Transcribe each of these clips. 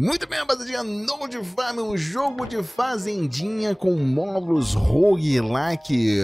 Muito bem, rapaziada, Node Farm, um jogo de fazendinha com módulos roguelike,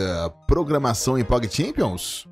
programação em Pog Champions?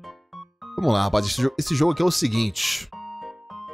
Vamos lá, rapaziada, esse jogo, aqui é o seguinte,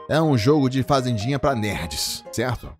é um jogo de fazendinha pra nerds, certo?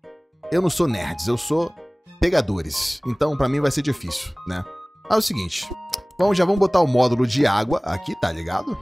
Eu não sou nerds, eu sou pegadores, então pra mim vai ser difícil, né? É o seguinte, vamos, já vamos botar o módulo de água aqui, tá ligado?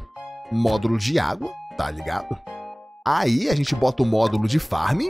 Módulo de água, tá ligado? Aí a gente bota o módulo de farm,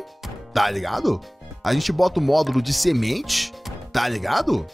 tá ligado? A gente bota o módulo de semente, tá ligado?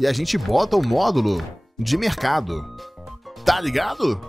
E a gente bota o módulo de mercado, tá ligado?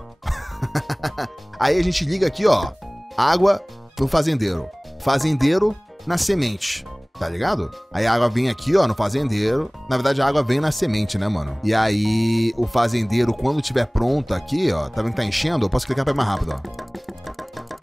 Aí a gente liga aqui, ó, água no fazendeiro, fazendeiro na semente, tá ligado? Aí a água vem aqui, ó, no fazendeiro. Na verdade, a água vem na semente, né, mano? E aí o fazendeiro, quando tiver pronto aqui, ó, tá vendo que tá enchendo? Eu posso clicar pra ir mais rápido, ó.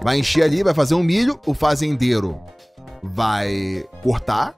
Vai encher ali, vai fazer um milho, o fazendeiro vai cortar,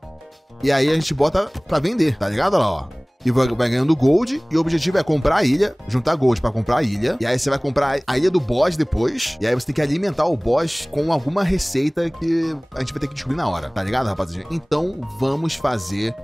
e aí a gente bota pra vender, tá ligado? Olha lá, ó. E vai, vai ganhando gold, e o objetivo é comprar a ilha, juntar gold pra comprar a ilha, e aí você vai comprar a ilha do boss depois, e aí você tem que alimentar o boss com alguma receita que a gente vai ter que descobrir na hora, tá ligado, rapaziada? Então vamos fazer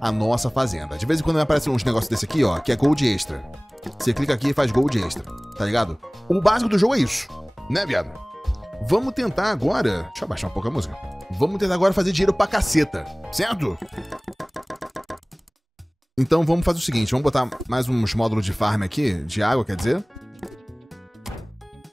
a nossa fazenda. De vez em quando aparecem uns negócios desse aqui, ó, que é gold extra. Você clica aqui e faz gold extra, tá ligado? O básico do jogo é isso, né, viado? Vamos tentar agora. Deixa eu abaixar um pouco a música. Vamos tentar agora fazer dinheiro pra caceta, certo? Então vamos fazer o seguinte: vamos botar mais uns módulos de farm aqui, de água, quer dizer.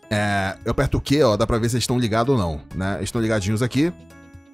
É, eu aperto o Q, ó, dá pra ver se eles estão ligados ou não, né? Eles estão ligadinhos aqui.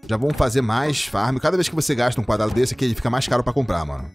Já vamos fazer mais farm. Cada vez que você gasta um quadrado desse aqui, ele fica mais caro pra comprar, mano.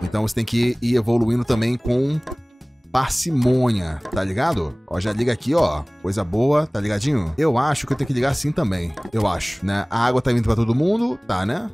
Então você tem que ir evoluindo também com parcimônia, tá ligado? Ó, já liga aqui, ó. Coisa boa, tá ligadinho? Eu acho que eu tenho que ligar assim também. Eu acho, né? A água tá vindo pra todo mundo, tá, né?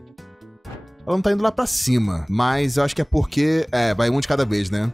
Ela não tá indo lá pra cima, mas eu acho que é porque... É, vai um de cada vez, né?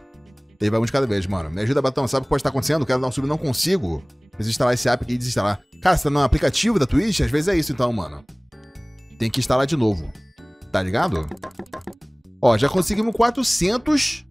Ele vai um de cada vez, mano. Me ajuda, Batão. Sabe o que pode estar acontecendo? Quero dar um sub não consigo. Preciso instalar esse app aqui e desinstalar. Cara, você tá no aplicativo da Twitch? Às vezes é isso, então, mano. Tem que instalar de novo. Tá ligado? Ó, já conseguimos 400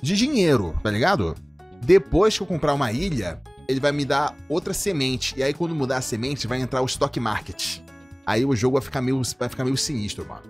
de dinheiro, tá ligado? Depois que eu comprar uma ilha, ele vai me dar outra semente. E aí, quando mudar a semente, vai entrar o stock market. Aí o jogo vai ficar meio, vai ficar meio sinistro, mano.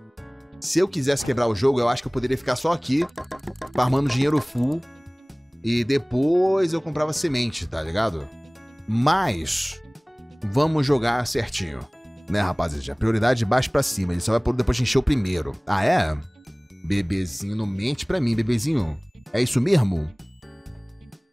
Se eu quisesse quebrar o jogo, eu acho que eu poderia ficar só aqui, farmando dinheiro full. E depois eu comprava semente, tá ligado? Mas, vamos jogar certinho. Né, rapaziada? Prioridade de baixo pra cima. Ele só vai por depois de encher o primeiro. Ah, é? Bebezinho, não mente pra mim, bebezinho. É isso mesmo?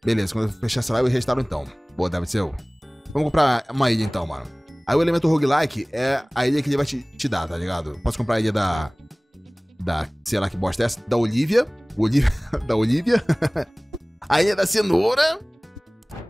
Beleza, quando eu fechar essa live eu restauro então. Boa, deve ser eu. Vamos comprar uma ilha então, mano. Aí o elemento roguelike é a ilha que ele vai te, te dar, tá ligado? Posso comprar a ilha da. Da. Sei lá que bosta é essa? Da Olivia. Olivia da Olivia. a ilha da cenoura.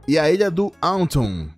E a ilha do Anton.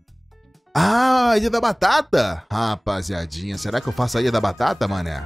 Ah, a ilha da batata! Rapaziadinha, será que eu faço a ilha da batata, mané?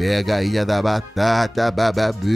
Pega a ilha da batata, bababu.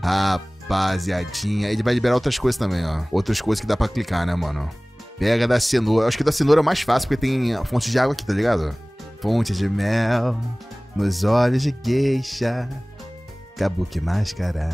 Rapaziadinha. Ele vai liberar outras coisas também, ó. Outras coisas que dá pra clicar, né, mano? Pega da cenoura. Acho que da cenoura é mais fácil, porque tem fonte de água aqui, tá ligado? Fonte de mel nos olhos de geisha. Kabuki máscara.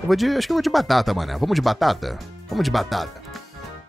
Eu vou de. Acho que eu vou de batata, mano. Vamos de batata? Vamos de batata.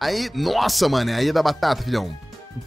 Aí, nossa, mano, aí é da batata, filhão.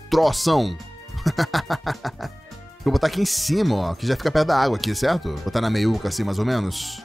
Troção. Vou botar aqui em cima, ó, que já fica perto da água aqui, certo? Botar na meiuca assim, mais ou menos.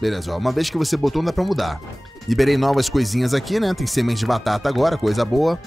Beleza, ó. Uma vez que você botou, não dá pra mudar. Liberei novas coisinhas aqui, né? Tem semente de batata agora, coisa boa.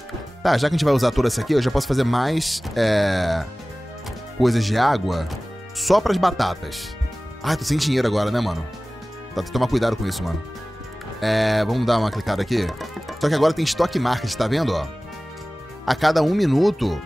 Tá, já que a gente vai usar toda essa aqui, eu já posso fazer mais, é... Coisas de água só pras batatas. Ai, tô sem dinheiro agora, né, mano? Tá, tem que tomar cuidado com isso, mano. É... Vamos dar uma clicada aqui. Só que agora tem estoque market, tá vendo, ó? A cada um minuto,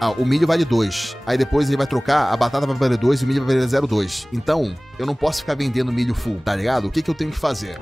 ah, o milho vale 2. Aí depois ele vai trocar, a batata vai valer 2 e o milho vai valer 0,2. Então, eu não posso ficar vendendo milho full, tá ligado? O que, que eu tenho que fazer?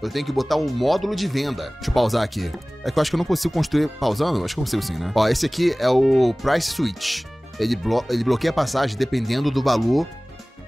Eu tenho que botar um módulo de venda. Deixa eu pausar aqui. É que eu acho que eu não consigo construir pausando. Acho que eu consigo sim, né? Ó, esse aqui é o Price Switch. Ele, blo ele bloqueia a passagem dependendo do valor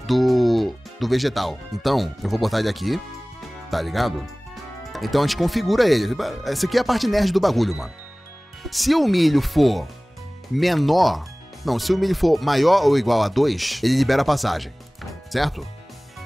do, do vegetal. Então, eu vou botar ele aqui. Tá ligado? Então a gente configura ele. Essa aqui é a parte nerd do bagulho, mano. Se o milho for menor. Não, se o milho for maior ou igual a 2, ele libera a passagem. Certo?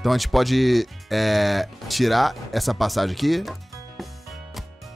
Então a gente pode é, tirar essa passagem aqui.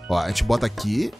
Ó, a gente bota aqui.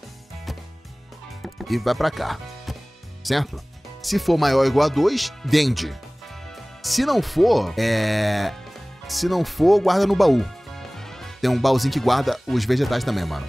E vai pra cá. Certo? Se for maior ou igual a 2, vende. Se não for, é. Se não for, guarda no baú. Tem um baúzinho que guarda os vegetais também, mano.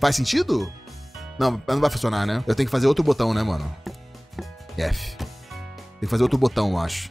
Faz sentido? Não, não vai funcionar, né? Eu tenho que fazer outro botão, né, mano? F. Tem que fazer outro botão, eu acho.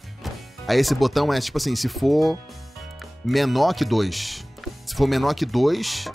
Aí esse botão é tipo assim, se for menor que 2. Se for menor que 2.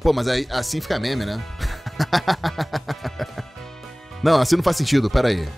Pô, mas aí assim fica meme, né? não, assim não faz sentido, pera aí.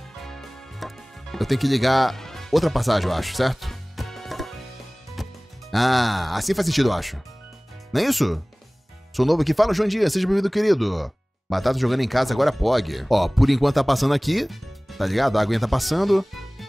Eu tenho que ligar outra passagem, eu acho, certo? Ah, assim faz sentido, eu acho. Não é isso? Sou novo aqui. Fala, João Dias. Seja bem-vindo, querido. Batata jogando em casa, agora POG. Ó, por enquanto tá passando aqui. Tá ligado? A aguinha tá passando.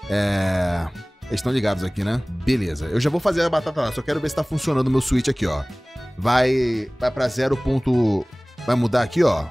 É... Eles estão ligados aqui, né? Beleza. Eu já vou fazer a batata lá. Só quero ver se tá funcionando o meu switch aqui, ó. Vai, vai pra 0. Ponto... Vai mudar aqui, ó.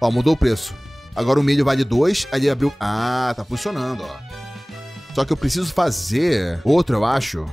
Ó, mudou o preço. Agora o milho vale 2. Aí ele abriu... Ah, tá funcionando, ó. Só que eu preciso fazer outro, eu acho.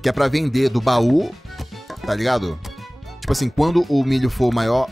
Que é pra vender do baú. Tá ligado? Tipo assim, quando o milho for maior,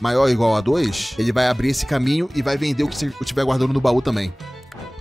maior ou igual a 2, ele vai abrir esse caminho e vai vender o que você estiver guardando no baú também.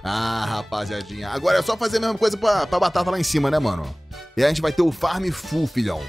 Ah, rapaziadinha. Agora é só fazer a mesma coisa pra, pra batata lá em cima, né, mano? E aí a gente vai ter o farm full, filhão.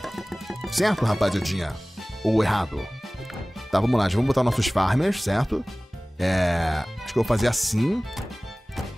Certo, rapaziadinha? Ou errado? Tá, vamos lá. Já vamos botar nossos farmers, certo? É... Acho que eu vou fazer assim.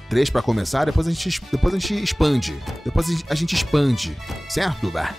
Três pra começar, depois a gente, depois a gente expande. Depois a gente expande, certo? Bah.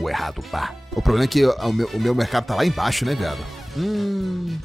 O errado, pá. O problema é que o meu, o meu mercado tá lá embaixo, né, viado? Hum...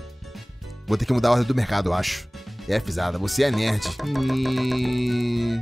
Vou ter que mudar a ordem do mercado, eu acho. É, Fizada, você é nerd. E...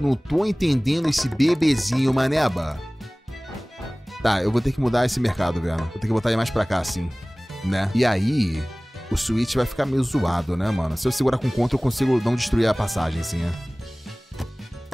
Não tô entendendo esse bebezinho, maneba. Tá, eu vou ter que mudar esse mercado, velho. Vou ter que botar ele mais pra cá, assim. Né? E aí, o Switch vai ficar meio zoado, né, mano? Se eu segurar com Ctrl, eu consigo não destruir a passagem, assim, né?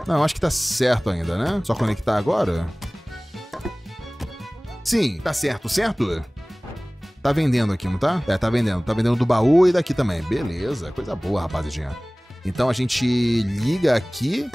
Não, acho que tá certo ainda, né? Só conectar agora? Sim, tá certo, certo? Tá vendendo aqui, não tá? É, tá vendendo. Tá vendendo do baú e daqui também. Beleza, coisa boa, rapaziadinha. Então a gente liga aqui.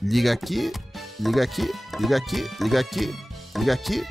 Liga aqui. Liga aqui. Liga aqui. Liga aqui. Liga aqui.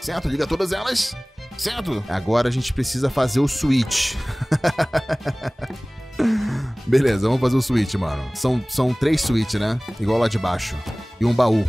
Certo? Liga todas elas. Certo? Agora a gente precisa fazer o switch. Beleza, vamos fazer o switch, mano. São, são três switch, né? Igual lá de baixo. E um baú.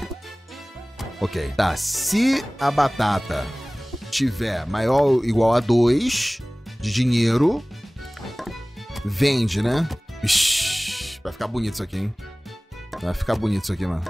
Ok. Tá, se a batata tiver maior ou igual a 2 de dinheiro, vende, né? Ixi, vai ficar bonito isso aqui, hein? Vai ficar bonito isso aqui, mano.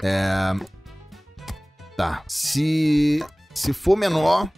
É... Tá. Se... Se for menor...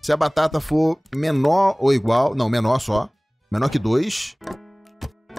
Se a batata for menor ou igual... Não, menor só. Menor que 2.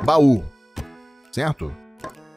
Baú. Certo?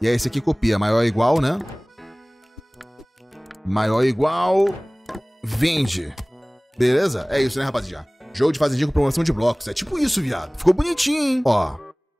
E aí esse aqui copia. Maior ou igual, né? Maior ou igual vende. Beleza? É isso, né, rapaziada? Jogo de fazendinha com promoção de blocos. É tipo isso, viado. Ficou bonitinho, hein? Ó,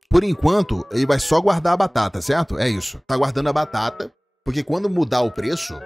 por enquanto, ele vai só guardar a batata, certo? É isso. Tá guardando a batata, porque quando mudar o preço,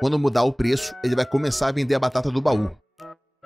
quando mudar o preço, ele vai começar a vender a batata do baú.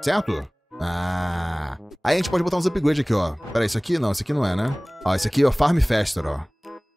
Certo? Ah. Aí a gente pode botar uns upgrades aqui, ó. Pera aí, isso aqui não, isso aqui não é, né? Ó, esse aqui é o Farm Faster, ó.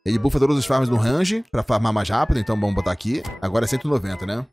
Ele buffa todos os farms no range pra farmar mais rápido, então vamos botar aqui. Agora é 190, né?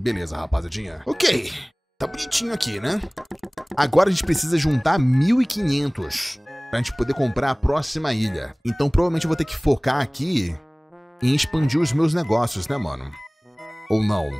Beleza, rapaziadinha. Ok. Tá bonitinho aqui, né? Agora a gente precisa juntar 1.500 pra gente poder comprar a próxima ilha. Então provavelmente eu vou ter que focar aqui em expandir os meus negócios, né, mano? Ou não?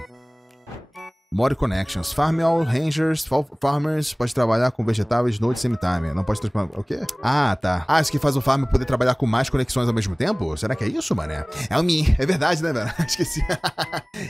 More Connections. Farm All Rangers, Farmers, pode trabalhar com vegetáveis no semi-time. Não pode transformar... O quê? Ah, tá. Ah, isso que faz o farm poder trabalhar com mais conexões ao mesmo tempo? Será que é isso, mané? É o Mi. É verdade, né, velho? Esqueci.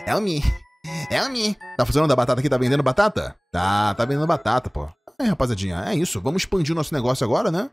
é o Mi. É a mim. Tá funcionando a batata aqui? Tá vendendo batata? Tá, tá vendendo batata, pô. É, rapaziadinha, é isso. Vamos expandir o nosso negócio agora, né?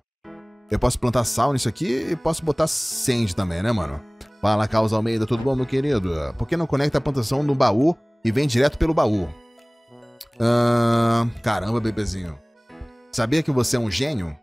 Eu posso plantar sal nisso aqui e posso botar sand também, né, mano? Fala, Causa Almeida, tudo bom, meu querido? Por que não conecta a plantação no baú e vem direto pelo baú? caramba, bebezinho. Sabia que você é um gênio?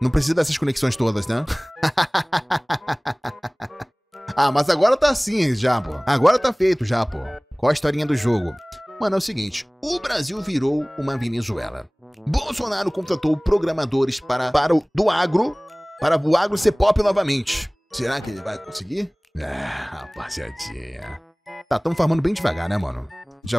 Não precisa dessas conexões todas, né? ah, mas agora tá assim já, pô. Agora tá feito já, pô. Qual a historinha do jogo? Mano, é o seguinte: o Brasil virou uma Venezuela. Bolsonaro contratou programadores para, para o, do agro, para o agro ser pop novamente. Será que ele vai conseguir? Ah, rapaziadinha. Tá, estamos farmando bem devagar, né, mano? Já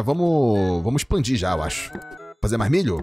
vamos. Vamos expandir já, eu acho. Fazer mais milho?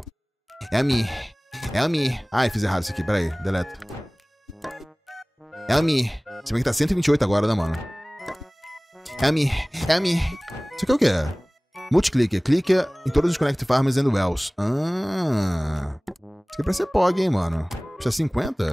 É a mim. Elmi. Ai, fiz errado isso aqui. Pera aí. Deleta. Elmi. Se bem que tá 128 agora, né, mano? Elmi. Elmi. Isso aqui é o quê? Multiclicker. Clica em todos os Connect Farmers and Wells. Ah. Isso aqui é pra ser POG, hein, mano. Precisa 50?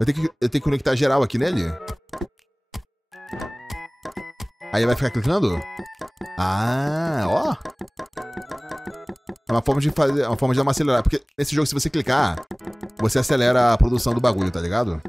Eu tenho, que, eu tenho que conectar geral aqui nele? Aí vai ficar clicando? Ah, ó. É uma forma de fazer. É uma forma de dar uma acelerada. Porque nesse jogo, se você clicar, você acelera a produção do bagulho, tá ligado?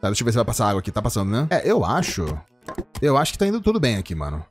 Tá, deixa eu ver se vai passar água aqui. Tá passando, né? É, eu acho. Eu acho que tá indo tudo bem aqui, mano.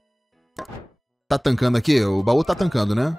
Tá tancando aqui? O baú tá tancando, né?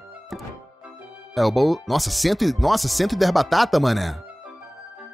É, o baú... Nossa, cento e... Nossa, 110 batata, mané.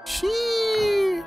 Xiii.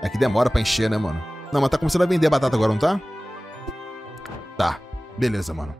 É que demora pra encher, né, mano? Não, mas tá começando a vender batata agora, não tá? Tá. Beleza, mano.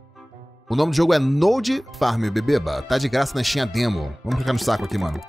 O nome do jogo é Node Farm, bebeba. Tá de graça na Steam Demo. Vamos clicar no saco aqui, mano.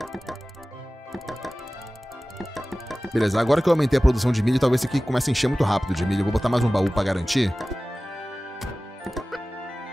Beleza, agora que eu aumentei a produção de milho, talvez esse aqui comece a encher muito rápido de milho. Vou botar mais um baú pra garantir.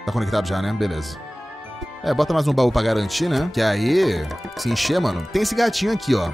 Tá conectado já, né? Beleza. É, bota mais um baú pra garantir, né? Que aí, se encher, mano. Tem esse gatinho aqui, ó.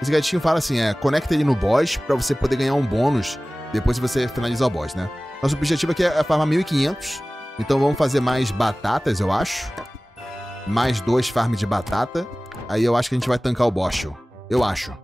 Esse gatinho fala assim, é, conecta ele no boss pra você poder ganhar um bônus depois que você finalizar o boss, né? Nosso objetivo aqui é farmar 1500. Então vamos fazer mais batatas, eu acho. Mais dois farms de batata. Aí eu acho que a gente vai tancar o boss. Eu acho.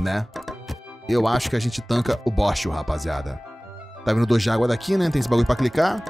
Né? Eu acho que a gente tanca o boss, rapaziada. Tá vindo dois de água daqui, né? Tem esse bagulho pra clicar.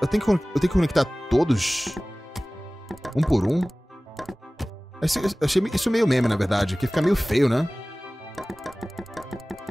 Eu tenho que, eu tenho que conectar todos um por um. Achei isso meio meme, na verdade, que fica meio feio, né?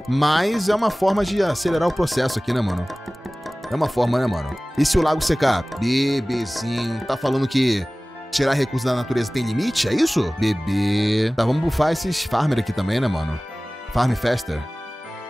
Mas é uma forma de acelerar o processo aqui, né, mano? É uma forma, né, mano? E se o lago secar? Bebezinho, tá falando que tirar recursos da natureza tem limite? É isso? Bebê. Tá, vamos bufar esses farmer aqui também, né, mano? Farm Faster.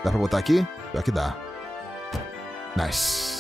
Dá pra botar aqui? Pior que dá. Nice.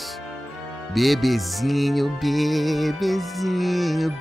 Bebezinho, bebezinho,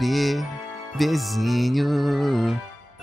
bebezinho.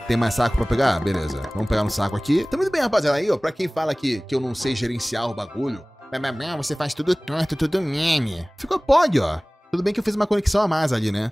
Tem mais saco pra pegar? Beleza. Vamos pegar um saco aqui. Tá muito bem, rapaziada. Aí, ó, pra quem fala que, que eu não sei gerenciar o bagulho, você faz tudo torto, tudo meme. Ficou pode, ó. Tudo bem que eu fiz uma conexão a mais ali, né?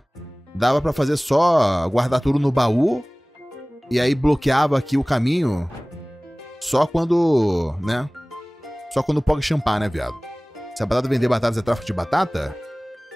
Dava pra fazer só guardar tudo no baú e aí bloqueava aqui o caminho só quando, né? Só quando o Pog champar, né, viado? Se a batata vender batatas é tráfico de batata?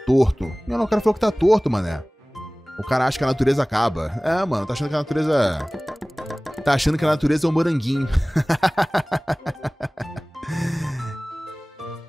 Torto. Não, não, o cara falou que tá torto, mané. O cara acha que a natureza acaba. É, mano, tá achando que a natureza. Tá achando que a natureza é um moranguinho.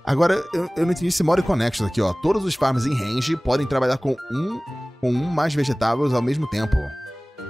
Agora, eu, eu não entendi esse Mori Connection aqui, ó. Todos os farms em range podem trabalhar com um, com um mais vegetáveis ao mesmo tempo.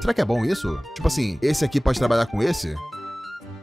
Será que é bom isso? Tipo assim, esse aqui pode trabalhar com esse?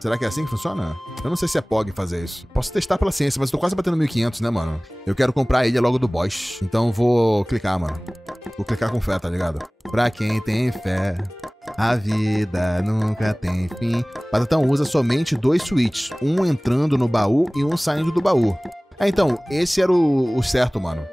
Será que é assim que funciona? Eu não sei se é POG fazer isso. Posso testar pela ciência, mas eu tô quase batendo 1500, né, mano? Eu quero comprar ilha logo do boss. Então vou clicar, mano. Vou clicar com fé, tá ligado? Pra quem tem fé, a vida nunca tem fim. Batatão usa somente dois switches. Um entrando no baú e um saindo do baú. É, então, esse era o, o certo, mano.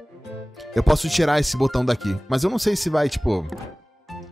Eu posso tirar esse botão daqui. Mas eu não sei se vai, tipo,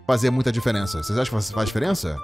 fazer muita diferença. Vocês acham que faz diferença?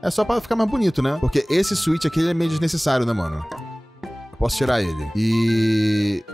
É só pra ficar mais bonito, né? Porque esse switch aqui é meio desnecessário, né, mano? Eu posso tirar ele. E...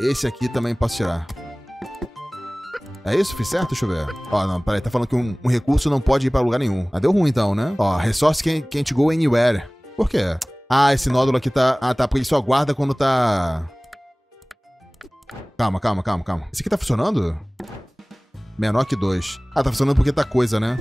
Esse aqui também posso tirar. É isso? Fiz certo? Deixa eu ver. Ó, não, peraí. Tá falando que um, um recurso não pode ir pra lugar nenhum. Ah, deu ruim então, né? Ó, resource can't, can't go anywhere. Por quê? Ah, esse nódulo aqui tá... Ah, tá. Porque ele só guarda quando tá... Calma, calma, calma, calma. Esse aqui tá funcionando? Menor que dois. Ah, tá funcionando porque tá coisa, né?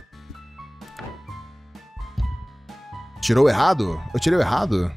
Tirou errado? Eu tirei errado?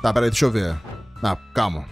Tá, peraí, deixa eu ver. Ah, calma.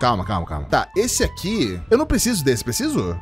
Calma, calma, calma. Tá, esse aqui... Eu não preciso desse, preciso?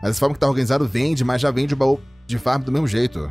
Mas a forma que tá organizado vende, mas já vende o baú de farm do mesmo jeito.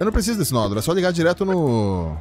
Eu não preciso desse nódulo, é só ligar direto no...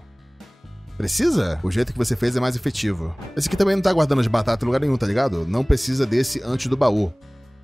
Precisa? O jeito que você fez é mais efetivo. Esse aqui também não tá guardando de batata em lugar nenhum, tá ligado? Não precisa desse antes do baú.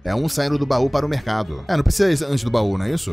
É um saindo do baú para o mercado. É, não precisa antes do baú, não é isso?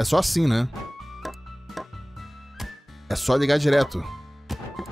É só assim, né? É só ligar direto.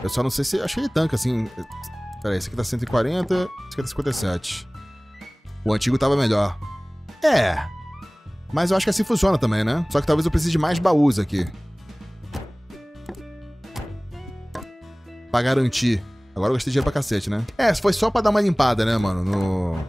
Eu só não sei se... Acho que ele tanca, assim... Pera aí, esse aqui tá 140, esse aqui tá 57. O antigo tava melhor. É. Mas eu acho que assim funciona também, né? Só que talvez eu precise de mais baús aqui. Pra garantir Agora eu gastei dinheiro pra cacete, né? É, foi só pra dar uma limpada, né, mano? No...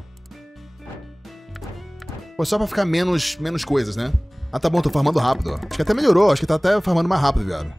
Foi só pra ficar menos, menos coisas, né? Ah, tá bom, tô farmando rápido. Acho que até melhorou, acho que tá até farmando mais rápido, viado.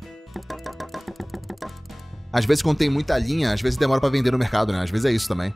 Às vezes quando tem muita linha, às vezes demora pra vender no mercado, né? Às vezes é isso também.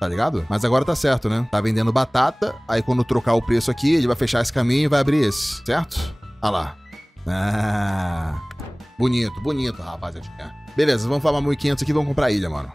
Tá ligado? Mas agora tá certo, né? Tá vendendo batata, aí quando trocar o preço aqui, ele vai fechar esse caminho e vai abrir esse, certo? Ah lá. Ah. Bonito, bonito, rapaziada. Beleza, vamos farmar 1.500 aqui vamos comprar a ilha, mano.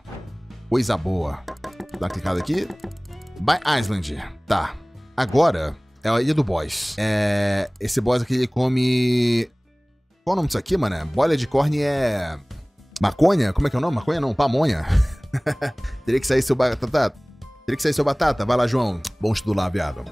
Coisa boa. Dá uma clicada aqui. By Island. Tá. Agora é a ilha do boss. É... Esse boss aqui, ele come... Qual o nome disso aqui, mano? Bolha de corne é... Maconha? Como é que é o nome? Maconha não, pamonha. Teria que sair seu batata. Teria que sair seu batata. Vai lá, João. Bom estudo viado.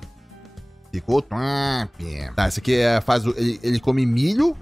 Ficou top. Tá, esse aqui é, ele, ele come milho,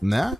né?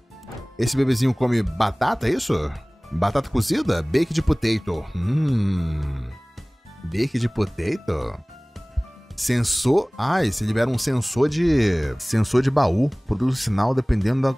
Esse bebezinho come batata, é isso? Batata cozida? Baked potato. Hum. Baked potato? Sensor. Ah, você libera um sensor de. Sensor de baú. Produz sinal dependendo da,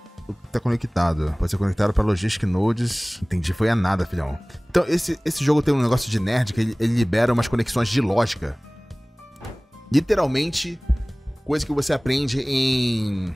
tá conectado. Pode ser conectado para Logistic Nodes. Entendi, foi a nada, filhão. Então, esse, esse jogo tem um negócio de nerd que ele, ele libera umas conexões de lógica. Literalmente, coisa que você aprende em.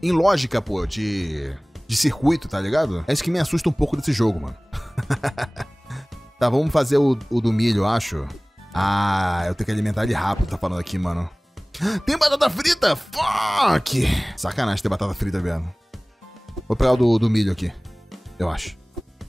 Em lógica, pô, de. De circuito, tá ligado? É isso que me assusta um pouco desse jogo, mano. tá, vamos fazer o, o do milho, acho. Ah, eu tenho que alimentar ele rápido, tá falando aqui, mano. Tem batata frita? Fuck! Sacanagem ter batata frita, velho. Vou pegar o do, do milho aqui. Eu acho.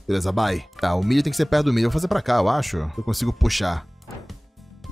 Beleza, bye. Tá, o milho tem que ser perto do milho. Eu vou fazer pra cá, eu acho. Eu consigo puxar.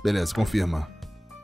Beleza, confirma.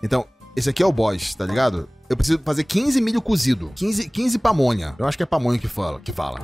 Então, esse aqui é o boss, tá ligado? Eu preciso fazer 15 milho cozido. 15, 15 pamonha. Eu acho que é pamonha que fala. Que fala.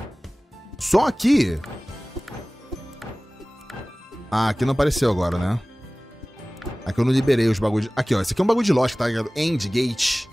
Só aqui... Ah, aqui não apareceu agora, né? Aqui eu não liberei os bagulhos. Aqui, ó. Esse aqui é um bagulho de lógica, tá ligado? End Gate.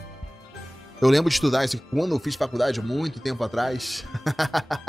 Eu lembro de estudar isso quando eu fiz faculdade, muito tempo atrás.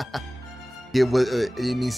eu, ele, me,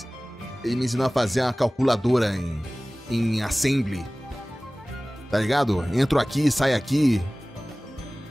ele me ensinou a fazer uma calculadora em, em assembly. Tá ligado? Entro aqui, sai aqui.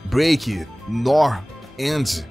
Break, nor, end,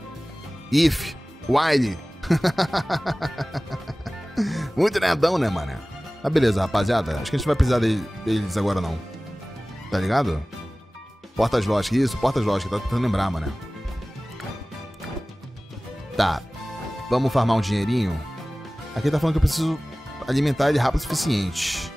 if, while. muito nerdão, né, mano? Mas beleza, rapaziada. Acho que a gente vai precisar deles agora não. Tá ligado? Portas lógicas. Isso, portas lógicas. Tá tentando lembrar, mano. Tá. Vamos farmar um dinheirinho. Aqui tá falando que eu preciso alimentar ele rápido o suficiente.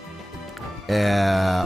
É...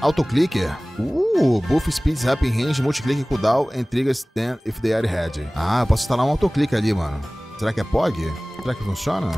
Autoclicker. Uh, buff speeds, happy range, multiclick, cooldown and triggers then if they are ready. Ah, eu posso instalar um autoclicker ali, mano. Será que é POG? Será que funciona?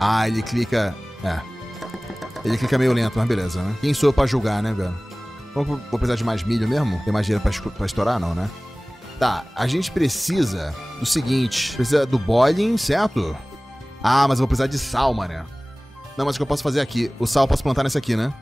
Ah, ele clica. É. Ele clica meio lento, mas beleza, né? Quem sou eu pra julgar, né, velho? Vou, precisar de mais milho mesmo? Tem mais dinheiro pra, pra estourar, não, né? Tá, a gente precisa do seguinte: precisa do boiling, certo? Ah, mas eu vou precisar de sal, mané. Não, mas o que eu posso fazer aqui? O sal eu posso plantar nessa aqui, né?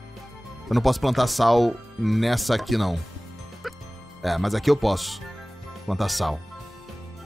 Eu não posso plantar sal nessa aqui, não. É, mas aqui eu posso plantar sal.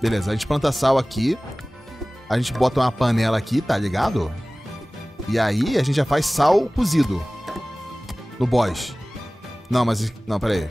Beleza, a gente planta sal aqui. A gente bota uma panela aqui, tá ligado? E aí a gente já faz sal cozido. No boss. Não, mas... Não, pera aí.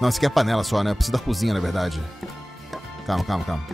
Não, esse aqui é panela só, né? Eu preciso da cozinha, na verdade. Calma, calma, calma.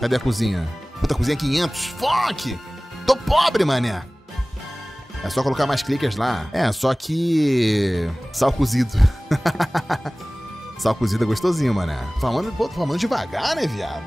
Cadê a cozinha? Puta, cozinha 500. Fuck! Tô pobre, mané. É só colocar mais clickers lá. É, só que... Sal cozido. Sal cozido é gostosinho, mané. Falando, pô, falando devagar, né, viado?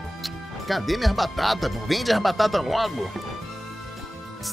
Cadê minhas batatas? Vende as batatas logo.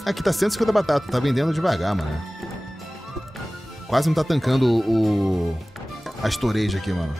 Aqui tá 150 batatas, tá vendendo devagar, mano. Quase não tá tancando o. a storage aqui, mano.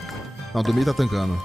Não, do tá tancando.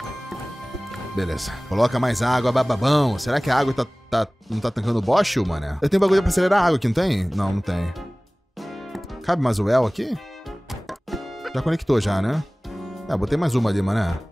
Beleza. Coloca mais água, bababão. Será que a água tá, tá, não tá tancando o Bosch, mano? Eu tenho bagulho pra acelerar a água aqui, não tem? Não, não tem. Cabe mais o El aqui? Já conectou já, né? Ah, botei mais uma ali, mano.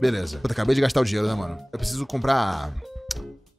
Beleza. Puta, acabei de gastar o dinheiro, né, mano? Eu preciso comprar...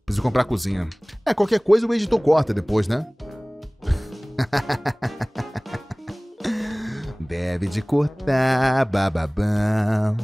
Preciso comprar cozinha. É, qualquer coisa o editor corta depois, né? Deve de cortar, bababão.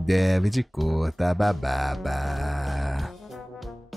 Deve de cortar, bababa.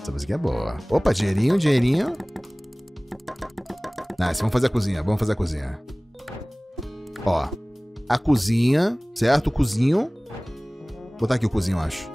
Essa música é boa. Opa, dinheirinho, dinheirinho. Nice, vamos fazer a cozinha, vamos fazer a cozinha. Ó, a cozinha, certo? O cozinho botar aqui o cozinho, eu acho.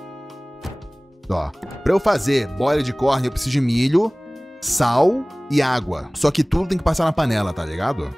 Ó. Pra eu fazer boia de corne, eu preciso de milho. sal e água. Só que tudo tem que passar na panela, tá ligado?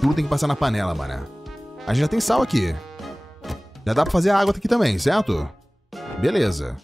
Tudo tem que passar na panela, mané. A gente já tem sal aqui. Já dá pra fazer a água aqui também, certo? Beleza.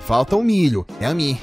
Falta o milho. É a mim.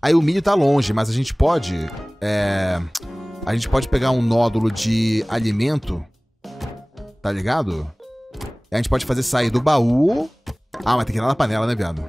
Aí o milho tá longe, mas a gente pode... É... A gente pode pegar um nódulo de alimento. Tá ligado? A gente pode fazer sair do baú. Ah, mas tem que ir lá na panela, né, viado?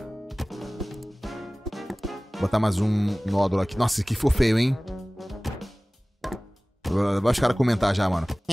Botar mais um nódulo aqui. Nossa, que ficou feio, hein? Vai os caras comentar já, mano. Ficou.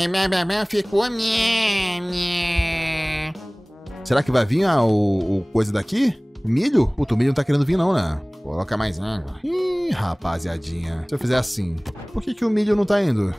Será que vai vir ah, o, o coisa daqui? Milho? Puta, o milho não tá querendo vir, não, né? Coloca mais água. Ih, rapaziadinha. Se eu fizer assim, por que, que o milho não tá indo?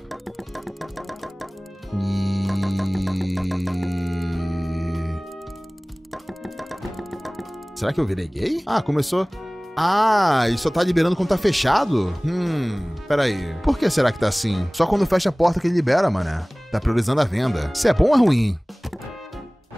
Será que eu virei gay? Ah, começou. Ah, e só tá liberando quando tá fechado? Hum, peraí. Por que será que tá assim? Só quando fecha a porta que ele libera, mané. Tá priorizando a venda. Se é bom ou é ruim?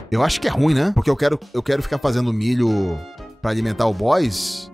Eu acho que é ruim, né? Porque eu quero, eu quero ficar fazendo milho para alimentar o boys.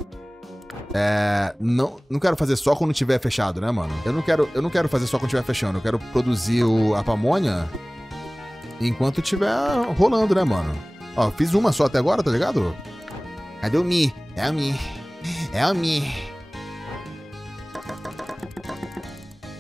É, não, não quero fazer só quando tiver fechado, né, mano? Eu não quero, eu não quero fazer só quando tiver fechando. Eu quero produzir o, a pamonha enquanto tiver rolando, né, mano? Ó, fiz uma só até agora, tá ligado? Cadê o Mi? É o Mi. É o Mi.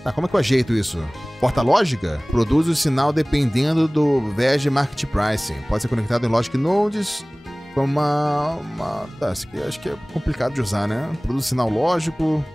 Tá, como é que eu ajeito isso? Porta lógica? Produz o sinal dependendo do VEG Market Pricing. Pode ser conectado em Logic Nodes com uma... uma tá, isso aqui acho que é complicado de usar, né? Produz sinal lógico,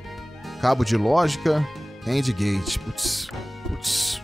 cabo de lógica, end gate. Putz, putz.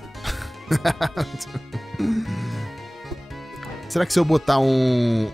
Será que se eu botar um...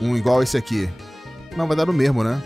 um igual esse aqui... Não, vai dar o mesmo, né?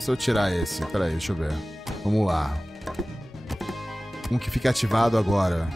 Se eu tirar esse, peraí, deixa eu ver. Vamos lá. Um que fica ativado agora.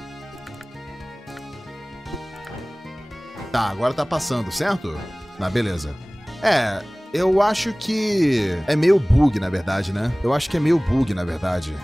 Tá, agora tá passando, certo? Na beleza. É, eu acho que é meio bug, na verdade, né? Eu acho que é meio bug, na verdade.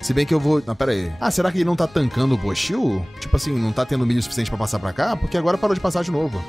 Se bem que eu vou... Não, pera aí. Ah, será que ele não tá tancando o Boshil? Tipo assim, não tá tendo milho suficiente pra passar pra cá? Porque agora parou de passar de novo.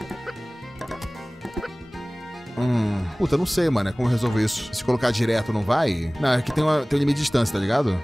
Hum... Puta, não sei, mano. Como resolver isso? Se colocar direto não vai? Não, é que tem, uma, tem um limite de distância, tá ligado?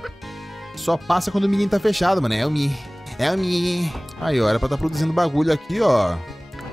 Só passa quando o menino tá fechado, mano. É o Mi. É o Mi. Aí, ó. Era pra tá produzindo bagulho aqui, ó.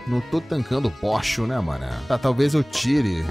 Não tô tancando pocho, né, mano? Tá, talvez eu tire...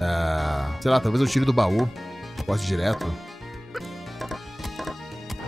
É... Sei lá, talvez eu tire do baú. Poste direto.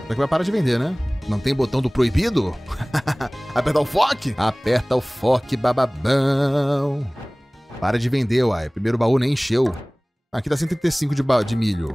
Só que vai parar de vender, né? Não tem botão do proibido? Apertar o foque? Aperta o foque, bababão. Para de vender, uai. Primeiro baú nem encheu. Aqui tá 135 de, de milho.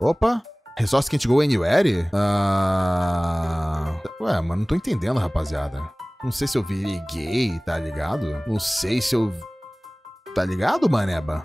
Opa. Resource can't go anywhere? Ah... Ué, mas não tô entendendo, rapaziada. Não sei se eu virei gay, tá ligado? Não sei se eu... Tá ligado, maneba?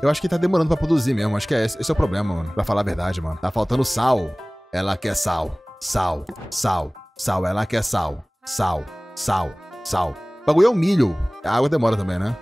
Eu acho que tá demorando pra produzir mesmo. Acho que é esse, esse é o problema, mano. Pra falar a verdade, mano. Tá faltando sal. Ela quer sal. Sal. Sal. Sal. Ela quer sal. Sal. Sal. Sal. O bagulho é o milho. A água demora também, né?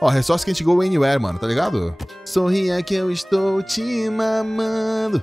Ó, resource can't go anywhere, mano. Tá ligado? Sorria que eu estou te mamando.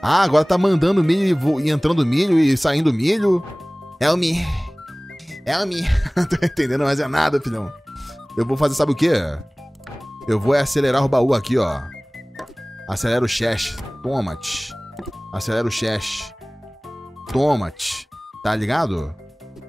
Ah, agora tá mandando milho e entrando milho e saindo milho. É o mi. É o mi. Não tô entendendo mais é nada, filhão. Eu vou fazer, sabe o quê? Eu vou acelerar o baú aqui, ó. Acelera o chest. Tomate. Acelera o chest. Tomate. Tá ligado?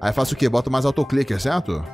Aí faço o quê? Boto mais autoclicker, certo?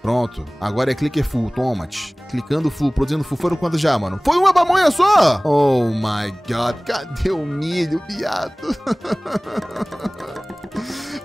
Pronto. Agora é clicker full, tomate. Clicando full, produzindo full. Foram quantas já, mano? Foi uma pamonha só! Oh my god. Cadê o milho, viado?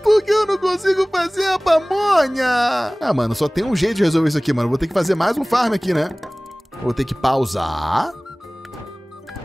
Por que eu não consigo fazer a pamonha? Ah, mano, só tem um jeito de resolver isso aqui, mano. Vou ter que fazer mais um farm aqui, né? Vou ter que pausar.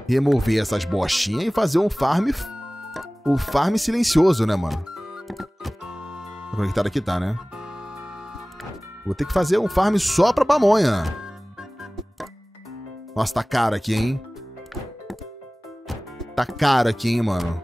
Remover essas bochinhas e fazer um farm... O farm silencioso, né, mano? Tá conectado aqui, tá, né? Vou ter que fazer um farm só pra pamonha. Nossa, tá caro aqui, hein? Tá caro aqui, hein, mano?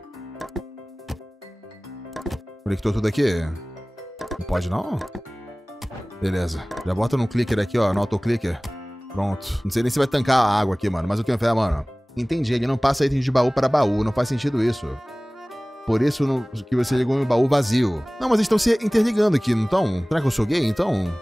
Conectou tudo aqui? Não pode, não? Beleza. Já bota no clicker aqui, ó, no autoclicker. Pronto. Não sei nem se vai tancar a água aqui, mano, mas eu tenho fé, mano. Entendi, ele não passa item de baú para baú, não faz sentido isso. Por isso que você ligou em um baú vazio. Não, mas estão se interligando aqui, não estão? Será que eu sou gay, então?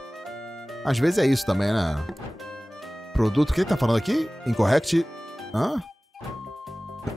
Às vezes é isso também, né? Produto, o que ele tá falando aqui? Incorrect... Hã?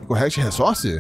Incorrect resource?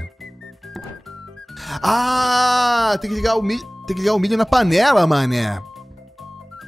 Ah, tem que ligar o milho, tem que ligar o milho na panela, mané.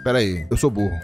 Pera aí, eu sou burro.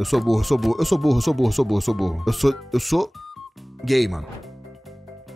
Eu sou burro, sou burro, eu sou burro, sou burro, sou burro, sou burro. Eu sou, eu sou gay, mano.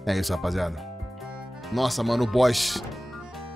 É isso, rapaziada. Nossa, mano, o boss.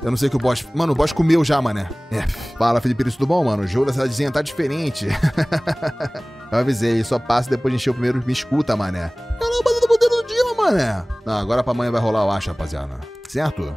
Eu não sei o que o boss. Mano, o boss comeu já, mané. É. Fala, Felipe, tudo bom, mano? O jogo dessa desenha tá diferente. eu avisei, só passa depois de encher o primeiro me escuta, mané. Caramba, tá botando no dia, mané. Não, agora pra amanhã vai rolar, eu acho, rapaziada. Certo?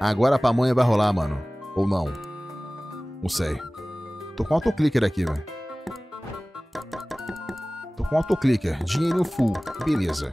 Agora pra amanhã vai rolar, mano. Ou não. Não sei. Tô com autoclicker aqui, velho. Tô com autoclicker. Dinheiro full. Beleza.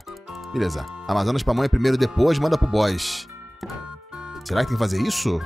Beleza. Amazonas mãe primeiro, depois manda pro boys. Será que tem que fazer isso?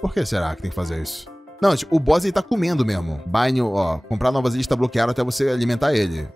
Por que será que tem que fazer isso? Não, tipo, o boss ele tá comendo mesmo. Banho, ó, comprar novas ilhas tá bloqueado até você alimentar ele.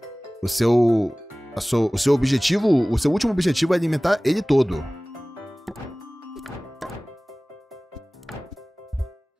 O seu, o seu objetivo, o seu último objetivo é alimentar ele todo.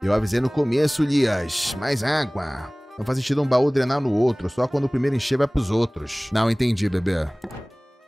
Eu avisei no começo, Lias. Mais água. Não faz sentido um baú drenar no outro, só quando o primeiro encher vai pros outros. Não, entendi, bebê.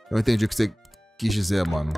Eu entendi o que você quis dizer, mano.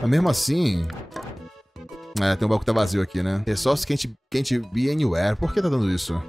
Mas mesmo assim. É, tem um baú que tá vazio aqui, né? Resource can't, can't be anywhere. Por que tá dando isso?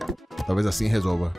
Talvez assim resolva.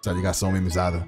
Essa ligação memizada.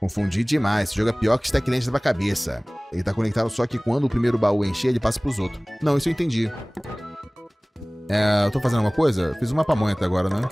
Confundi demais. Esse jogo é pior que Stack Lens pra cabeça. Ele tá conectado só que quando o primeiro baú encher, ele passa pros outros. Não, isso eu entendi. É, eu tô fazendo alguma coisa? Fiz uma pamonha até agora, né?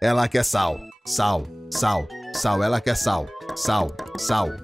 Ela quer sal. Sal. Sal. Sal. Ela quer sal. Sal. Sal.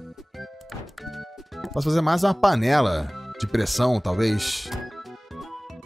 Posso fazer mais uma panela de pressão, talvez.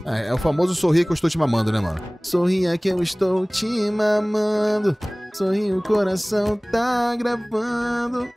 É, é o famoso sorrir que eu estou te mamando, né, mano? Sorria que eu estou te mamando. Sorri, o coração tá gravando.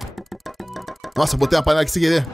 Nossa, botei uma panela aqui sem querer.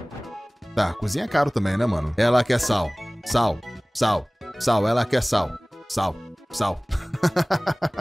Tá, cozinha é caro também, né, mano? Ela quer sal. Sal. Sal. Sal. Ela quer sal. Sal. Sal.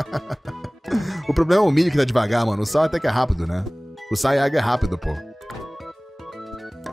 o problema é o milho que tá devagar, mano. O sal até que é rápido, né? O sal e a água é rápido, pô.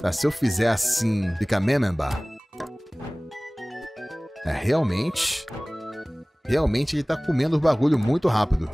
Tá, se eu fizer assim, fica mememba. É, realmente... Realmente ele tá comendo o bagulho muito rápido.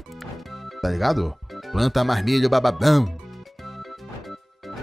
Tá ligado? Planta marmilho, bababão.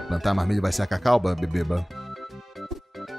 Plantar marmilho vai ser a cacauba, bebeba.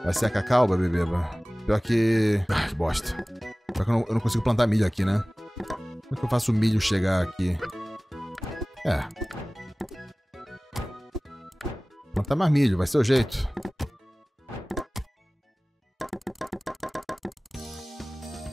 Vai ser a cacauba, bebeba. Pior que... Que bosta. Pior que eu não, eu não consigo plantar milho aqui, né? Como é que eu faço o milho chegar aqui? É. Plantar mais milho, vai ser o jeito.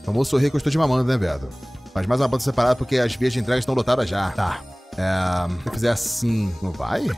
Famoso sorrir que eu estou te mamando, né, viado? Faz mais uma banda separada porque as vias de entrega estão lotadas já. Tá. É, se eu fizer assim, não vai?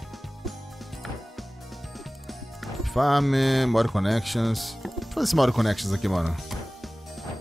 Farm, More Connections. Deixa eu fazer esse More Connections aqui, mano.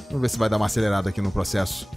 Vamos ver se vai dar uma acelerada aqui no processo.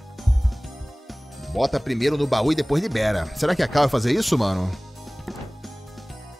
Bota primeiro no baú e depois libera. Será que a Cal vai fazer isso, mano?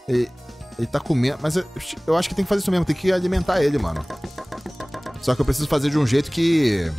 Ele, ele tá comendo. Mas eu, acho que tem que fazer isso mesmo. Tem que alimentar ele, mano. Só que eu preciso fazer de um jeito que.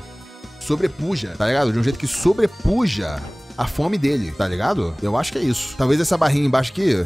Sobrepuja, tá ligado? De um jeito que sobrepuja a fome dele, tá ligado? Eu acho que é isso. Talvez essa barrinha embaixo aqui.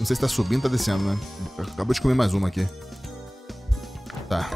Não sei se tá subindo ou tá descendo, né? Acabou de comer mais uma aqui. Tá.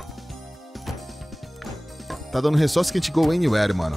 Tá dando resource can't go anywhere, mano.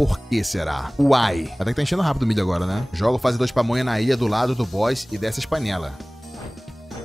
Por que será? Uai. Até que tá enchendo rápido o milho agora, né? Joga o fazedor de pamonha na ilha do lado do boss e desce as panelas.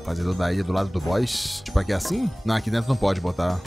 Fazedor da ilha do lado do boss. Tipo, aqui é assim? Não, aqui dentro não pode botar.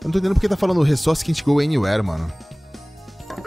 Eu não tô entendendo porque tá falando resource can't go anywhere, mano.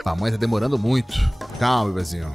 Pamonha tá demorando muito. Calma, bebezinho.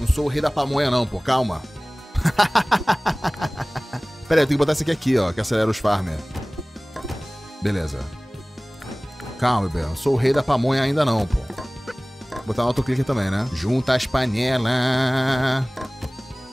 Não sou o rei da pamonha, não, pô. Calma. Pera aí, eu tenho que botar esse aqui aqui, ó, que acelera os farmers. Beleza. Calma, bebê. Não sou o rei da pamonha ainda não, pô. Vou botar no autoclicker também, né? Junta as panelas.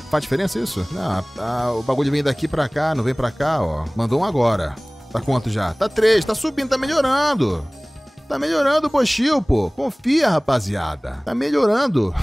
Faz diferença isso? Não, a- o bagulho vem daqui pra cá, não vem pra cá, ó. Mandou um agora. Tá quanto já? Tá três, tá subindo, tá melhorando. Tá melhorando o Bochil, pô. Confia, rapaziada. Tá melhorando.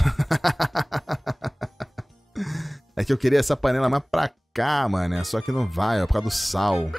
é que eu queria essa panela mais pra cá, mano. Só que não vai, ó, por causa do sal.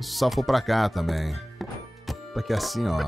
Se o sal for pra cá também. Pra que assim, ó.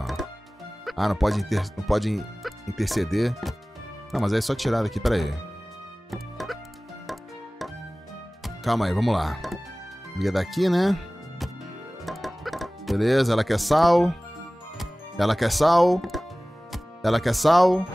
Ah, não pode, inter... não pode interceder. Não, mas aí é só tirar daqui, pera aí. Calma aí, vamos lá. Liga daqui, né? Beleza, ela quer sal. Ela quer sal. Ela quer sal.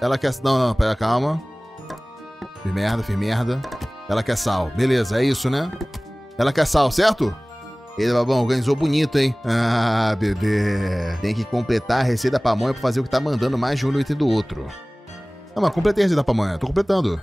Ela quer... Não, não, pera, calma. Fiz merda, fiz merda. Ela quer sal. Beleza, é isso, né? Ela quer sal, certo? Ele, babão, organizou bonito, hein? Ah, bebê. Tem que completar a receita da pamonha pra fazer o que tá mandando mais de um item do outro. Não, mas completei a receita da pamonha. Tô completando.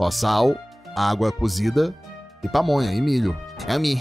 Ó, sal, água cozida e pamonha e milho. É a mim.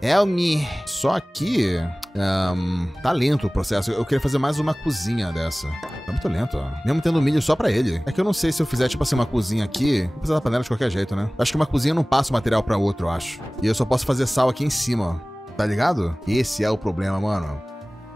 É o Mi. Só que. Um, tá lento o processo. Eu queria fazer mais uma cozinha dessa. Tá muito lento, ó. Mesmo tendo milho só pra ele. É que eu não sei se eu fizer, tipo assim, uma cozinha aqui. Vou precisar da panela de qualquer jeito, né? Acho que uma cozinha não passa o material pra outro, eu acho. E eu só posso fazer sal aqui em cima, ó. Tá ligado? Esse é o problema, mano.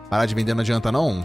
Parar de vender não adianta, não.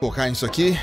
Focar nisso aqui.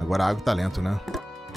Agora a água tá lento, né?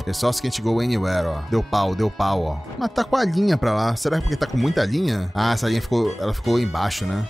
Resource can't go anywhere, ó. Deu pau, deu pau, ó. Mas tá com a linha pra lá. Será que porque tá com muita linha? Ah, essa linha ficou... Ela ficou embaixo, né?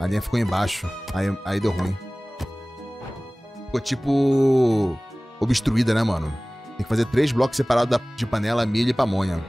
A linha ficou embaixo. Aí, aí deu ruim. Ficou tipo... Obstruída, né, mano? Tem que fazer três blocos separados de panela, milho e pamonha.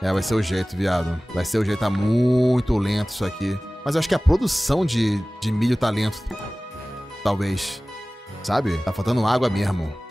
É, vai ser o jeito, viado. Vai ser o jeito. Tá muito lento isso aqui. Mas eu acho que a produção de, de milho tá lento. Talvez. Sabe? Tá faltando água mesmo.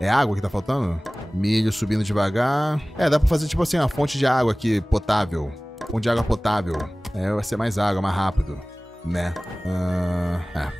É água que tá faltando? Milho subindo devagar. É, dá pra fazer tipo assim, uma fonte de água aqui potável. Fonte de água potável. É, vai ser mais água, mais rápido. Né? Uh, é.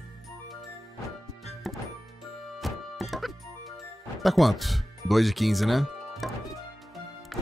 Tá quanto? 2 de 15, né?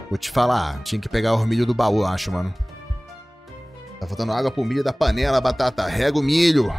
Vou te falar, tinha que pegar o milho do baú, acho, mano. Tá faltando água pro milho da panela, batata. Rega o milho.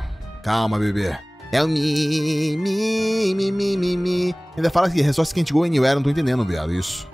Calma, bebê. É o mi, mi, mi, mi, mi, mi. Ainda fala que resource can't go anywhere, não tô entendendo, viado, isso.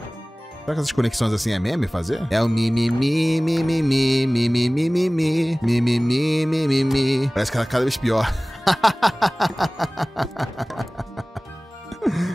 Será que essas conexões assim é meme fazer? É o mimimi, mimimi, mimimi, mimimi, mimimi, mimimi. Parece que ela é cada vez pior.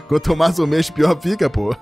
Quanto mais ou menos pior fica, pô.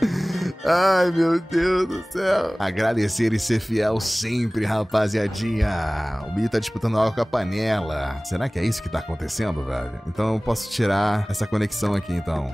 Ai, meu Deus do céu. Agradecer e ser fiel sempre, rapaziadinha. O Billy tá disputando algo com a panela. Será que é isso que tá acontecendo, velho? Então eu posso tirar essa conexão aqui, então.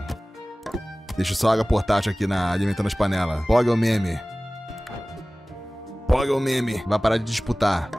Deixa só a água portátil aqui na alimentando as panelas. Poga o meme. Poga o meme. Vai parar de disputar.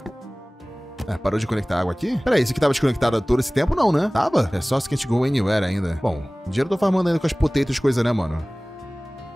É, parou de conectar água aqui? Peraí, isso aqui tava desconectado todo esse tempo? Não, né? Tava? É só se a gente go anywhere ainda. Bom, dinheiro eu tô farmando ainda com as potatoes coisa, né, mano?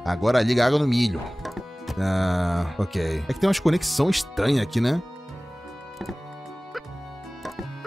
Agora liga água no milho. Ah, ok. É que tem umas conexão estranha aqui, né?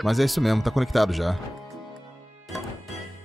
Mas é isso mesmo, tá conectado já.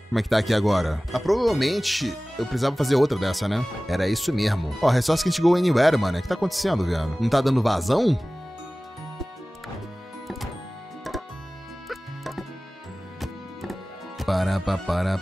Como é que tá aqui agora? Ah, provavelmente eu precisava fazer outra dessa, né? Era isso mesmo. Ó, é só que a gente go anywhere, mano. O que tá acontecendo, viado? Não tá dando vazão? Para, para, para,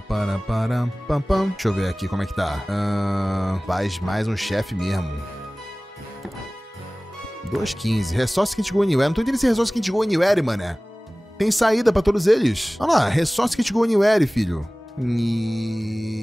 para, para, pam, pam. Deixa eu ver aqui como é que tá. Uh, faz mais um chefe mesmo. 2,15. Resource Kit Go Anywhere. Não tô entendendo esse Resource Kit Go Anywhere, mané. Tem saída pra todos eles. Olha lá, Resource Kit Go Anywhere, filho. E...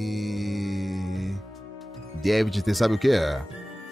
Deve de ter, sabe o que?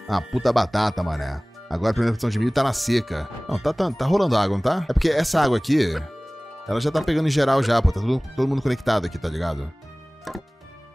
Ah, puta batata, mané. Agora a primeira opção de milho tá na seca. Não, tá, tá, tá rolando água, não tá? É porque essa água aqui, ela já tá pegando em geral já, pô. Tá todo, todo mundo conectado aqui, tá ligado?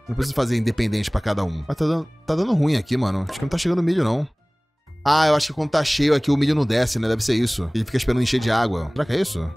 Não preciso fazer independente pra cada um. Mas tá dando, tá dando ruim aqui, mano. Acho que não tá chegando milho, não. Ah, eu acho que quando tá cheio aqui o milho não desce, né? Deve ser isso. Ele fica esperando encher de água. Será que é isso?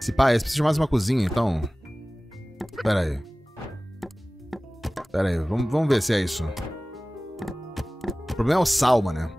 Se pá, eles precisam de mais uma cozinha, então. Pera aí. Pera aí, vamos, vamos ver se é isso. O problema é o sal, mano.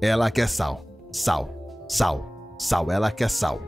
Ela quer sal. Sal. Sal. Sal. Ela quer sal.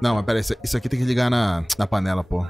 Não, mas pera aí. Isso aqui tem que ligar na, na panela, pô.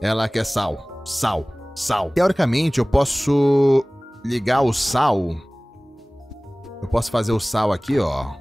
Ela quer sal. Sal. Sal. Teoricamente, eu posso ligar o sal. Eu posso fazer o sal aqui, ó.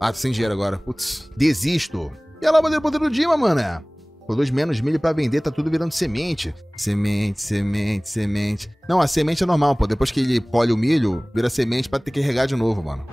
Ah, tô sem dinheiro agora. Putz. Desisto. E ela vai poder do Dima, mano. Produz menos milho para vender, tá tudo virando semente. Semente, semente, semente. Não, a semente é normal, pô. Depois que ele polhe o milho, vira semente para ter que regar de novo, mano.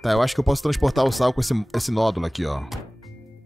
Tá, eu acho que eu posso transportar o sal com esse, esse nódulo aqui, ó.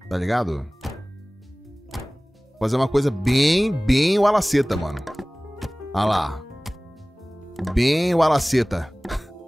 Tá ligado? Fazer uma coisa bem, bem o alaceta, mano. Olha lá. Bem o alaceta.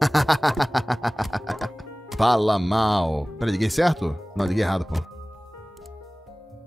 Fala mal. Peraí, liguei certo? Não, liguei errado, pô.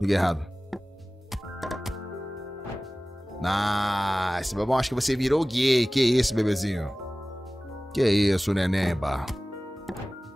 Liguei errado. Nice, bom, acho que você virou gay. Que isso, bebezinho? Que isso, neném, bah.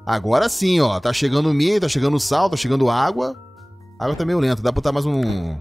Agora sim, ó. Tá chegando milho, tá chegando o sal, tá chegando água. A água tá meio lenta. Dá pra botar mais um...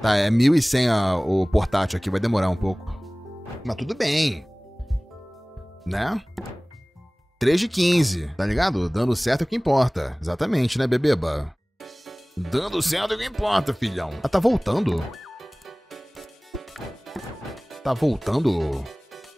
Tá, é 1.100 a, o portátil aqui. Vai demorar um pouco. Mas tudo bem. Né? 3 de 15, tá ligado? Dando certo é o que importa. Exatamente, né, bebeba? Dando certo é o que importa, filhão. Ah, tá voltando? Tá voltando?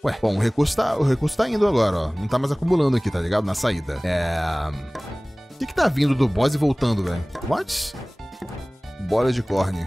Ué, bom, o recurso tá, o recurso tá indo agora, ó. Não tá mais acumulando aqui, tá ligado? Na saída. É... O que que tá vindo do boss e voltando, velho? What? Bola de corne.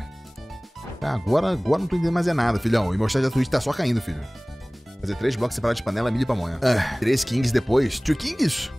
Ah, agora, agora não tô entendendo mais é nada, filhão. E meu chat da Twitch tá só caindo, filho. Fazer três blocos separados de panela, milho e pamonha. Ah, três kings depois. Two kings?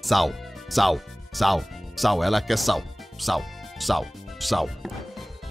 Sal, sal, sal, sal. Ela quer sal, sal, sal, sal.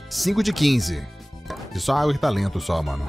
5 de 15. E só água que tá lento só, mano.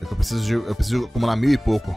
É eu preciso de, eu preciso acumular mil e pouco.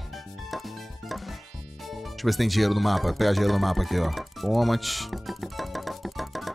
Deixa eu ver se tem dinheiro no mapa. Vou pegar dinheiro no mapa aqui, ó. Tomate.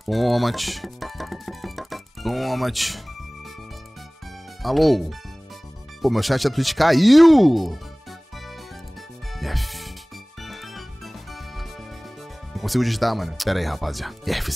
Tomate. Tomate. Alô? Pô, meu chat da Twitch caiu! F. Não consigo digitar, mano. Pera aí, rapaziada. F,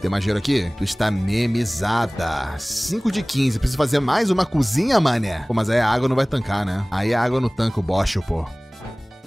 Tem mais dinheiro aqui? Twitch tá memizada. 5 de 15. Preciso fazer mais uma cozinha, mané. Pô, mas aí a água não vai tancar, né? Aí a água no tanque, o bocho, pô.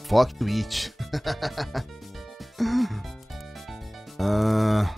Fuck Twitch. ah,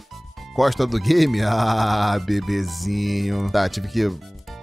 Costa do game? Ah, bebezinho. Tá, tive que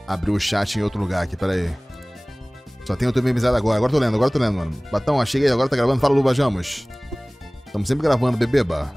abrir o chat em outro lugar aqui, peraí. Só tem outro memizado agora. Agora tô lendo, agora tô lendo, mano. Batão, cheguei, agora tá gravando. Fala, Luba Jamos. Tamo sempre gravando, bebeba.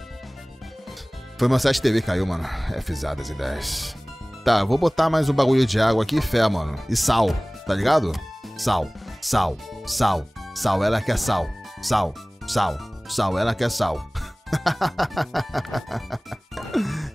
Foi meu site TV, caiu, mano. É fisadas ideias. Tá, vou botar mais um bagulho de água aqui e fé, mano. E sal, tá ligado? Sal, sal, sal, sal. Ela quer sal, sal, sal, sal. Ela quer sal.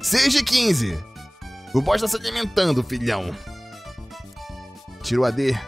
6 de 15. O boss tá se alimentando, filhão. Tira o AD.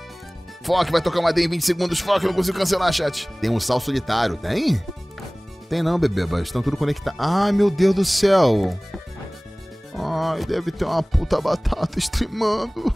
Foque, vai tocar uma AD em 20 segundos. Foque, não consigo cancelar, chat. Tem um sal solitário, tem? Tem não, bebê, estão tudo conectados. Ai, meu Deus do céu. Ai, deve ter uma puta batata streamando.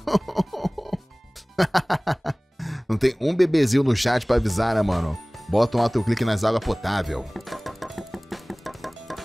não tem um bebezinho no chat pra avisar, né, mano? Bota um autoclique nas águas potável.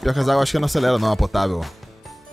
Pior que as águas acho que não acelera não, a potável.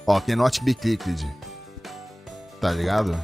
Ó, cannot be clicked. Tá ligado?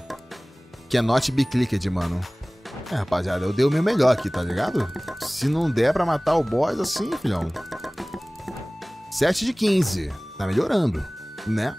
Cannot be clicked, mano. É, rapaziada, eu dei o meu melhor aqui, tá ligado? Se não der pra matar o boss assim, filhão. 7 de 15. Tá melhorando, né?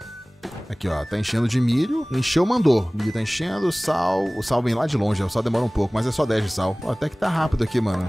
Aqui, ó, tá enchendo de milho. Encheu, mandou. O milho tá enchendo, sal. O sal vem lá de longe, o sal demora um pouco, mas é só 10 de sal. Até que tá rápido aqui, mano.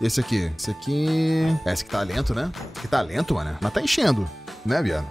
Esse aqui. Esse aqui. É, esse que tá lento, né? Esse aqui tá lento, mano. Mas tá enchendo, né, viado?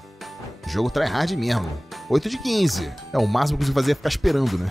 Jogo tryhard mesmo. 8 de 15. É, o máximo que eu consigo fazer é ficar esperando, né?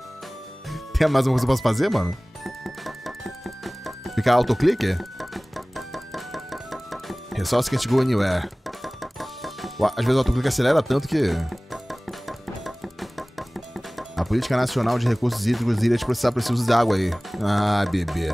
Tem a máxima coisa que eu posso fazer, mano? Ficar autoclicker? Resource can't go anywhere. Às vezes o autoclick acelera tanto que... A Política Nacional de Recursos Hídricos iria processar por esse uso de água aí. Ah, bebê.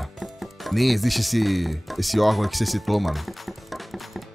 Nem existe esse, esse órgão que você citou, mano.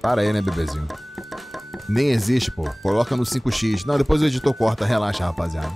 Para aí, né, bebezinho? Nem existe, pô. Coloca no 5x. Não, depois o editor corta. Relaxa, rapaziada.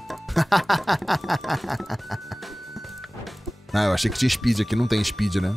ah, eu achei que tinha speed aqui. Não tem speed, né?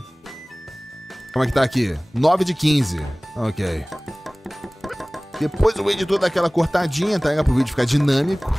Como é que tá aqui? 9 de 15. Ok. Depois o editor dá aquela cortadinha, tá? Para o vídeo ficar dinâmico.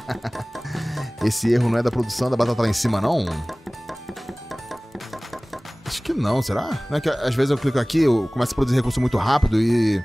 Esse erro não é da produção da batata lá em cima, não? Acho que não, será? Não é que às vezes eu clico aqui, eu começo a produzir recurso muito rápido e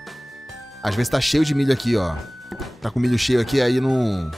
às vezes tá cheio de milho aqui, ó. Tá com milho cheio aqui, aí não...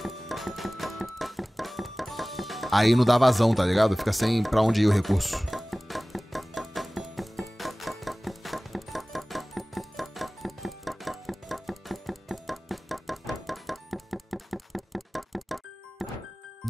Aí não dá vazão, tá ligado? Fica sem pra onde ir o recurso.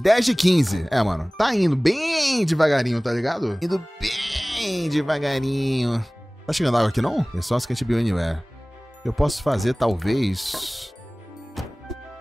Dez de 15. É, mano. Tá indo bem devagarinho, tá ligado? Indo bem devagarinho. Tá chegando água aqui, não? É só que a gente anywhere. Eu posso fazer, talvez...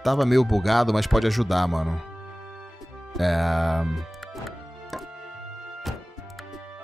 Tava meio bugado, mas pode ajudar, mano. É...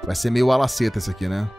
Vai ser meio alaceta esse aqui, né?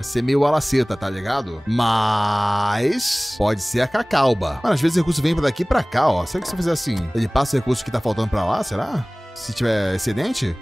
Ser meio alaceta, tá ligado? Mas... Pode ser a cacauba. Mano, às vezes o recurso vem pra daqui pra cá, ó. Será que se eu fizer assim, ele passa o recurso que tá faltando pra lá, será? Se tiver excedente?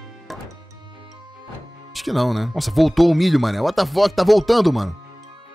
Acho que não, né? Nossa, voltou o milho, mano. What the fuck? Tá voltando, mano.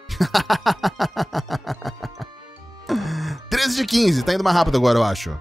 13 de 15. Tá indo mais rápido agora, eu acho.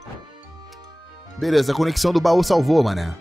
Beleza, a conexão do baú salvou, mané.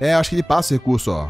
É, acho que ele passa o recurso, ó.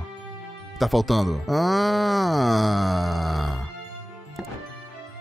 Tá faltando. Ah.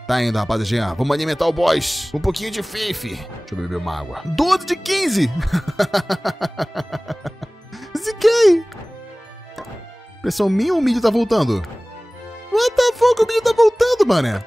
Tá indo, rapaziada. Vamos alimentar o boss. Um pouquinho de faith. Deixa eu beber uma água. 12 de 15. Ziquei. Pressão minha ou o milho tá voltando? What the fuck? O milho tá voltando, mané.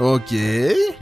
Ok.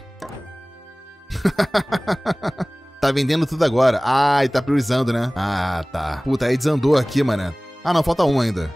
tá vendendo tudo agora. Ai, tá priorizando, né? Ah, tá. Puta, aí desandou aqui, mané. Ah, não, falta um ainda.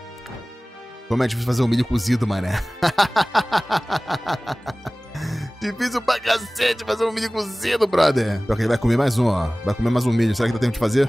Como é difícil fazer um milho cozido, mané. difícil pra cacete fazer um milho cozido, brother. Pior que ele vai comer mais um, ó. Vai comer mais um milho. Será que dá tempo de fazer?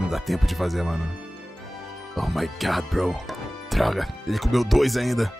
Não dá tempo de fazer, mano. Oh my god, bro. Droga. Ele comeu dois ainda.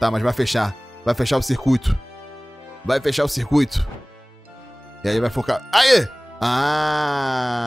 Tá, mas vai fechar. Vai fechar o circuito. Vai fechar o circuito. E aí vai focar. Aê! Ah!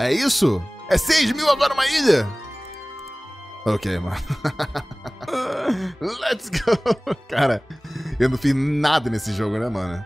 É isso? É 6 mil agora uma ilha? Ok, mano. Let's go! Cara, eu não fiz nada nesse jogo, né, mano?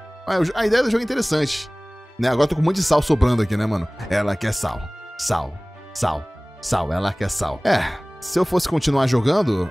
A ideia do jogo é interessante. Né? Agora tô com um monte de sal sobrando aqui, né, mano? Ela quer sal. Sal. Sal. Sal. Ela quer sal. É, se eu fosse continuar jogando,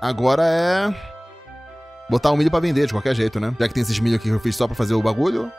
agora é botar o milho pra vender de qualquer jeito, né? Já que tem esses milho aqui que eu fiz só pra fazer o bagulho,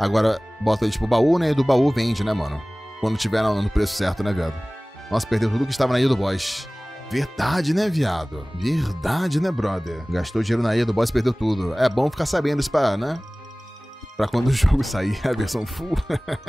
agora bota eles pro baú, né? E do baú vende, né, mano? Quando tiver no, no preço certo, né, viado? Nossa, perdeu tudo que estava na ilha do boss. Verdade, né, viado? Verdade, né, brother? Gastou dinheiro na ilha do boss e perdeu tudo. É bom ficar sabendo isso pra, né? Pra quando o jogo sair, a versão full.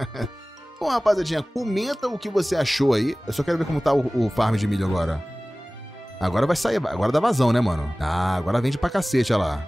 bom, rapaziadinha, comenta o que você achou aí. Eu só quero ver como tá o, o farm de milho agora. Agora vai sair, agora dá vazão, né, mano? Ah, agora vende pra cacete, olha lá.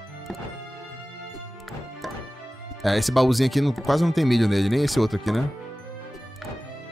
É, esse baúzinho aqui não, quase não tem milho nele, nem esse outro aqui, né?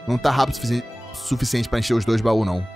Não tá rápido sufici suficiente pra encher os dois baús, não.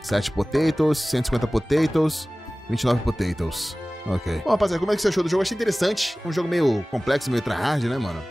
7 potatoes, 150 potatoes, 29 potatoes. Ok. Bom, rapaziada, como é que você achou do jogo? achei interessante. Um jogo meio complexo, meio tryhard, né, mano?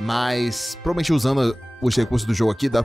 Mas, provavelmente usando os recursos do jogo aqui, dá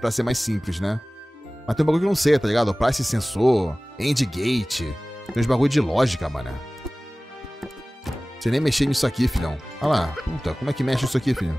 pra ser mais simples, né? Mas tem um bagulho que eu não sei, tá ligado? Price sensor, end gate. Tem uns bagulho de lógica, mano. Você nem mexer nisso aqui, filhão. Olha lá. Puta, como é que mexe isso aqui, filho?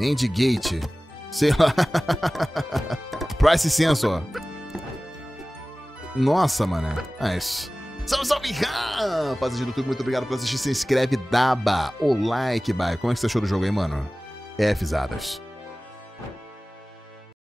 End gate. Sei lá. Price sensor. Nossa, mano. É isso. Salve, salve, rapaziada do YouTube. Muito obrigado por assistir. Se inscreve, daba o like, bye. Como é que você achou do jogo aí, mano? É, fizadas.